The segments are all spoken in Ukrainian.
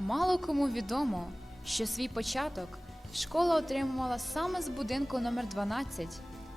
Мало кому відомо, що свій початок школа отримувала саме з будинку номер 12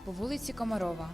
по вулиці Комарова.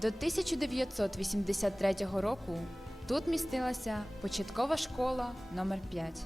До 1983 року тут містилася початкова школа номер 5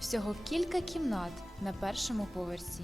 Всього кілька кімнат на першому поверсі,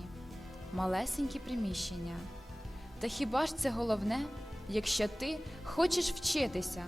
малесенькі приміщення. Та хіба ж це головне, якщо ти хочеш вчитися?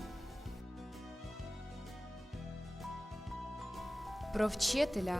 Про вчителя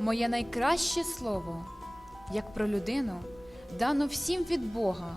моє найкраще слово, як про людину, дано всім від Бога,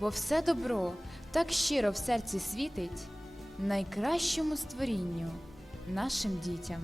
бо все добро так щиро в серці світить найкращому створінню нашим дітям.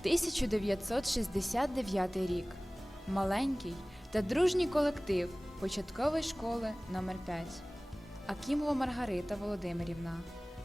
1969 рік. Маленький та дружній колектив початкової школи номер 5 Акімова Маргарита Володимирівна,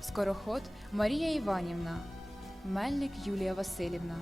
Скороход Марія Іванівна, Мельник Юлія Васильівна.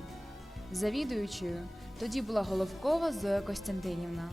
Завідуючою тоді була Головкова Зоя Костянтинівна.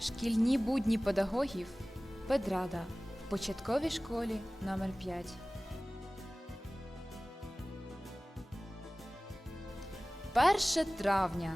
Шкільні будні педагогів Педрада в початковій школі номер 5 1 травня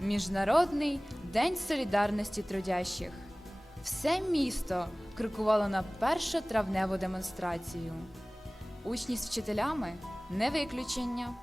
Міжнародний день солідарності трудящих. Все місто крокувало на першотравневу демонстрацію. Учні з вчителями не виключення.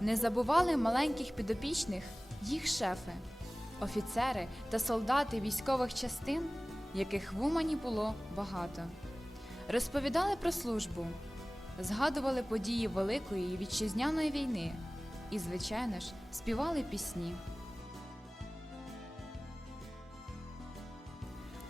Не забували маленьких підопічних їх шефи, офіцери та солдати військових частин, яких в Умані було багато. Розповідали про службу, згадували події Великої вітчизняної війни і, звичайно ж, співали пісні.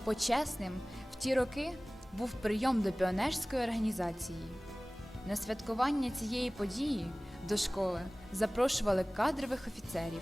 Почесним в ті роки був прийом до піонерської організації. На святкування цієї події до школи запрошували кадрових офіцерів.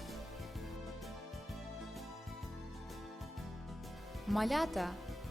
Малята,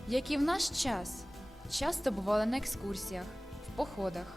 як і в наш час, часто бували на екскурсіях, в походах.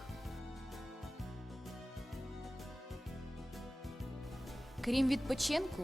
Крім відпочинку,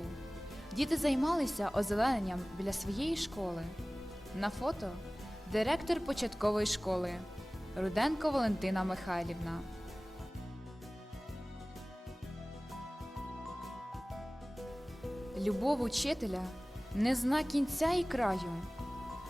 діти займалися озелененням біля своєї школи. На фото директор початкової школи Руденко Валентина Михайлівна. Любов учителя не зна кінця і краю,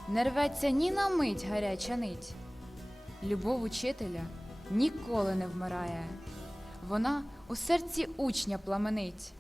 не рветься ні на мить гаряча нить. Любов учителя ніколи не вмирає, вона у серці учня пламенить.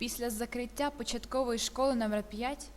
Після закриття початкової школи номер 5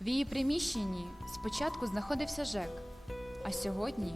в її приміщенні спочатку знаходився ЖЕК, а сьогодні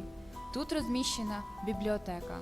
тут розміщена бібліотека.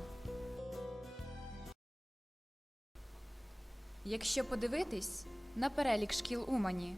Якщо подивитись на перелік шкіл Умані,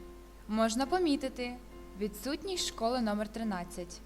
можна помітити відсутність школи номер 13.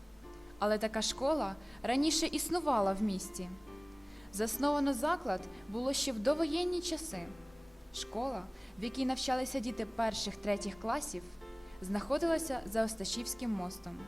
Але така школа раніше існувала в місті. Засновано заклад було ще в довоєнні часи. Школа, в якій навчалися діти перших третіх класів, знаходилася за Осташівським мостом.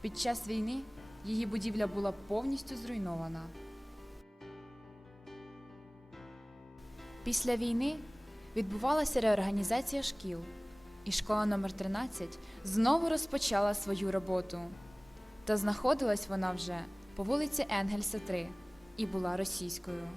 Під час війни її будівля була повністю зруйнована. Після війни відбувалася реорганізація шкіл, і школа номер 13 знову розпочала свою роботу. Та знаходилась вона вже по вулиці Енгельса 3 і була російською.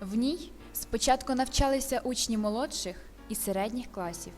В ній спочатку навчалися учні молодших і середніх класів.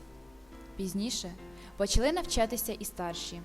Пізніше почали навчатися і старші.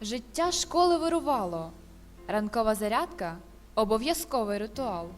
Життя школи вирувало. Ранкова зарядка обов'язковий ритуал.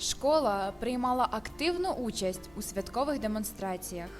Школа приймала активну участь у святкових демонстраціях.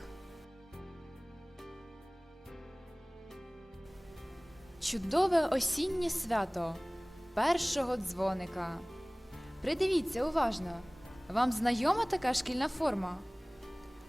Чудове осіннє свято першого дзвоника. Придивіться уважно. Вам знайома така шкільна форма?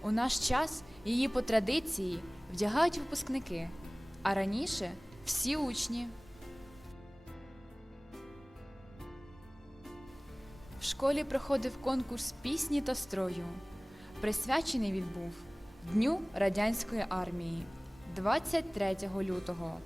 У наш час її по традиції вдягають випускники, а раніше всі учні. В школі проходив конкурс пісні та строю. Присвячений він був Дню радянської армії. 23 лютого.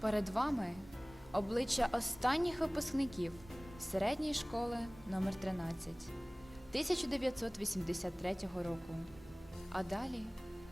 Перед вами обличчя останніх випускників середньої школи номер 13 1983 року. А далі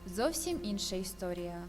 зовсім інша історія.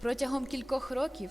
Протягом кількох років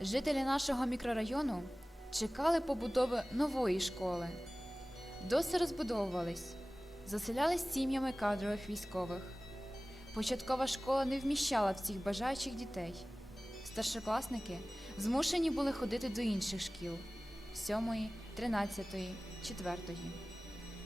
жителі нашого мікрорайону чекали побудови нової школи. Доси розбудовувались, заселялись сім'ями кадрових військових. Початкова школа не вміщала всіх бажаючих дітей. Старшокласники змушені були ходити до інших шкіл 7, 13, 4.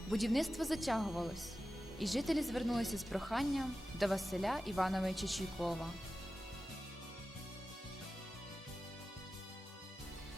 Будівництво затягувалось, і жителі звернулися з проханням до Василя Івановича Чуйкова.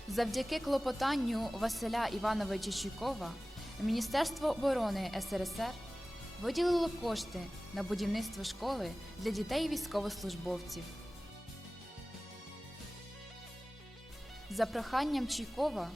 Завдяки клопотанню Василя Івановича Чуйкова Міністерство оборони СРСР виділило кошти на будівництво школи для дітей військовослужбовців. За проханням Чуйкова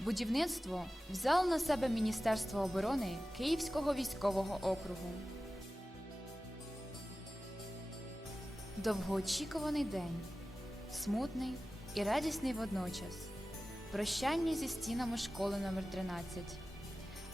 будівництво взяло на себе Міністерство оборони Київського військового округу. Довгоочікуваний день, смутний і радісний водночас. Прощання зі стінами школи номер 13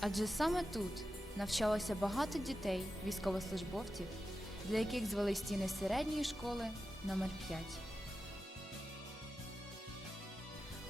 Адже саме тут навчалося багато дітей, військовослужбовців, для яких звели стіни середньої школи номер 5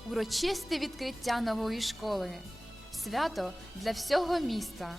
Урочисте відкриття нової школи. Свято для всього міста.